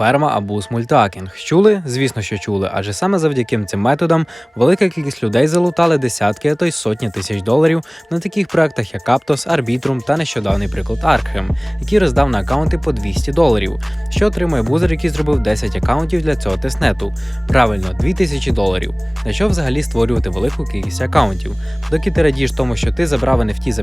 Ферма або мультакінг. Чули? Звісно, що чули, адже саме завдяки цим методам велика кількість людей залутали десятки, а то й сотні тисяч доларів на таких проектах, як Aptos, Arbitrum та нещодавний приклад Arkham, який роздав на акаунти по 200 доларів. Що отримує бузер, який зробив 10 акаунтів для цього тестнету? Правильно, 2000 доларів. На що взагалі створювати велику кількість акаунтів? Доки ти радієш тому, що ти забрав NFT за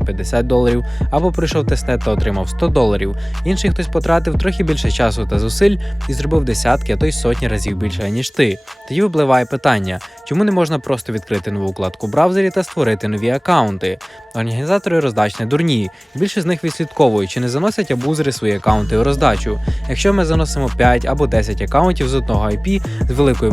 50 доларів, або прийшов тестнет та отримав 100 доларів, інший хтось потратив трохи більше часу та зусиль і зробив десятки, а то й сотні разів більше, ніж ти. Тоді випливає питання, чому не можна просто відкрити нову вкладку в браузері та створити нові акаунти? Організатори роздач не дурні, більше з них відслідковують, чи не заносять абузери свої акаунти у роздачу. Якщо ми заносимо 5 або 10 акаунтів з одного IP, з великою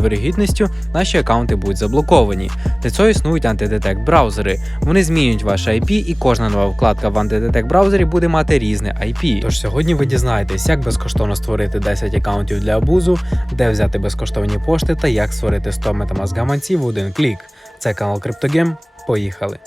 вирогідністю наші акаунти будуть заблоковані. Для цього існують антидетект браузери. Вони змінюють ваше IP, і кожна нова вкладка в антидетект браузері буде мати різне IP. Тож сьогодні ви дізнаєтесь, як безкоштовно створити 10 акаунтів для абузу, де взяти безкоштовні пошти та як створити 100 metamask гаманців в один клік. Це канал CryptoGame. Поїхали!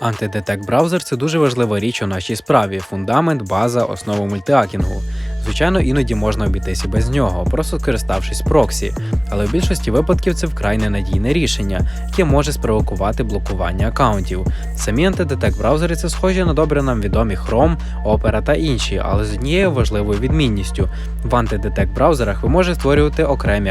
Антидетект браузер це дуже важлива річ у нашій справі фундамент, база, основа мультиакінгу. Звичайно, іноді можна обійтися без нього, просто скориставшись проксі, але в більшості випадків це вкрай ненадійне рішення, яке може спровокувати блокування акаунтів. Самі антидетект браузери це схожі на добре нам відомі Chrome, Opera та інші, але з однією важливою відмінністю. В антидетект браузерах ви можете створювати окремі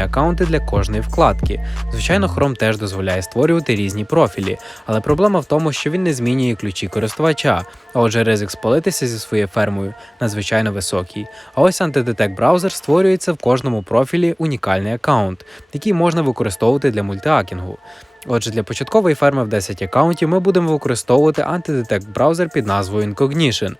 акаунти для кожної вкладки. Звичайно, Chrome теж дозволяє створювати різні профілі, але проблема в тому, що він не змінює ключі користувача, а отже, ризик спалитися зі своєю фермою надзвичайно високий. А ось Antidetect браузер створюється в кожному профілі унікальний аккаунт, який можна використовувати для мультиакінгу. Отже, для початкової ферми в 10 аккаунтів ми будемо використовувати антидетект браузер під назвою Incognition.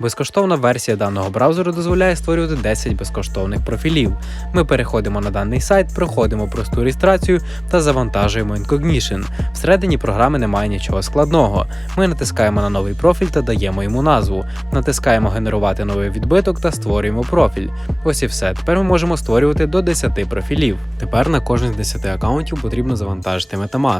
Безкоштовна версія даного браузеру дозволяє створювати 10 безкоштовних профілів. Ми переходимо на даний сайт, проходимо просту реєстрацію та завантажуємо Incognition. Всередині програми немає нічого складного. Ми натискаємо на новий профіль та даємо йому назву. Натискаємо генерувати новий відбиток та створюємо профіль. Ось і все. Тепер ми можемо створювати до 10 профілів. Тепер на кожен з 10 аккаунтів потрібно завантажити Metamask.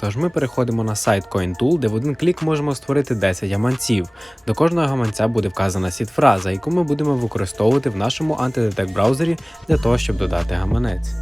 Тож ми переходимо на сайт CoinTool, де в один клік можемо створити 10 гаманців. До кожного гаманця буде вказана сід-фраза, яку ми будемо використовувати в нашому антидетект браузері для того, щоб додати гаманець.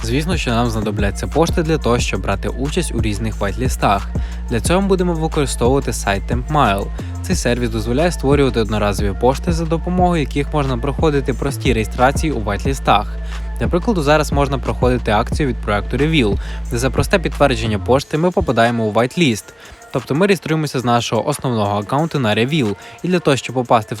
Звісно, що нам знадобляться пошти для того, щоб брати участь у різних вайтлістах. Для цього ми будемо використовувати сайт TempMile. Цей сервіс дозволяє створювати одноразові пошти, за допомогою яких можна проходити прості реєстрації у вайтлістах. Для прикладу, зараз можна проходити акцію від проекту Reveal, де за просте підтвердження пошти ми попадаємо у вайтліст. Тобто ми реєструємося з нашого основного аккаунту на Reveal, і для того, щоб попасти в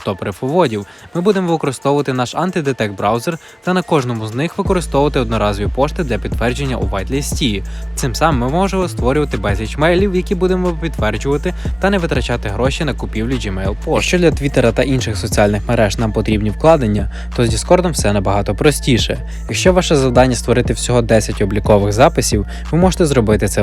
топ рефоводів, ми будемо використовувати наш антидетект браузер та на кожному з них використовувати одноразові пошти для підтвердження у вайтлісті. Цим самим ми можемо створювати безліч мейлів, які будемо підтверджувати та не витрачати гроші на купівлю Gmail пошт. Якщо для Твіттера та інших соціальних мереж нам потрібні вкладення, то з Discord все набагато простіше. Якщо ваше завдання створити всього 10 облікових записів, ви можете зробити це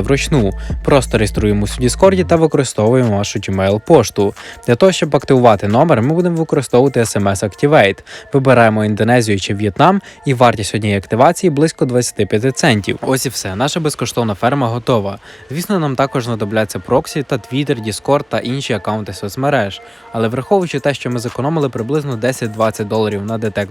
вручну. Просто реєструємось у Discord та використовуємо вашу Gmail пошту. Для того, щоб активувати номер, ми будемо використовувати SMS Activate. Вибираємо Індонезію чи В'єтнам, і вартість однієї активації близько 25 центів. Ось і все, наша безкоштовна ферма готова. Звісно, нам також знадобляться проксі та Twitter, Discord та інші аккаунти соцмереж. Але враховуючи те, що ми зекономили приблизно 10-20 доларів на детект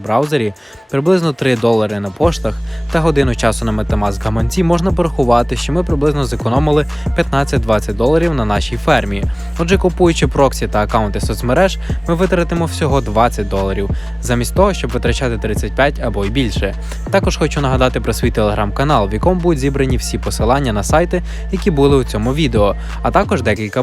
браузері, приблизно 3 долари на поштах та годину часу на Metamask гаманці, можна порахувати, що ми приблизно зекономили 15-20 доларів на нашій фермі. Отже, купуючи проксі та аккаунти соцмереж, ми витратимо всього 20 доларів, замість того, щоб витрачати 35 або й більше. Також хочу нагадати про свій телеграм-канал, в якому будуть зібрані всі посилання на сайти, які були у цьому відео, а також декілька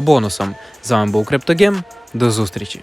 бонусом. З вами був Криптогем. до зустрічі!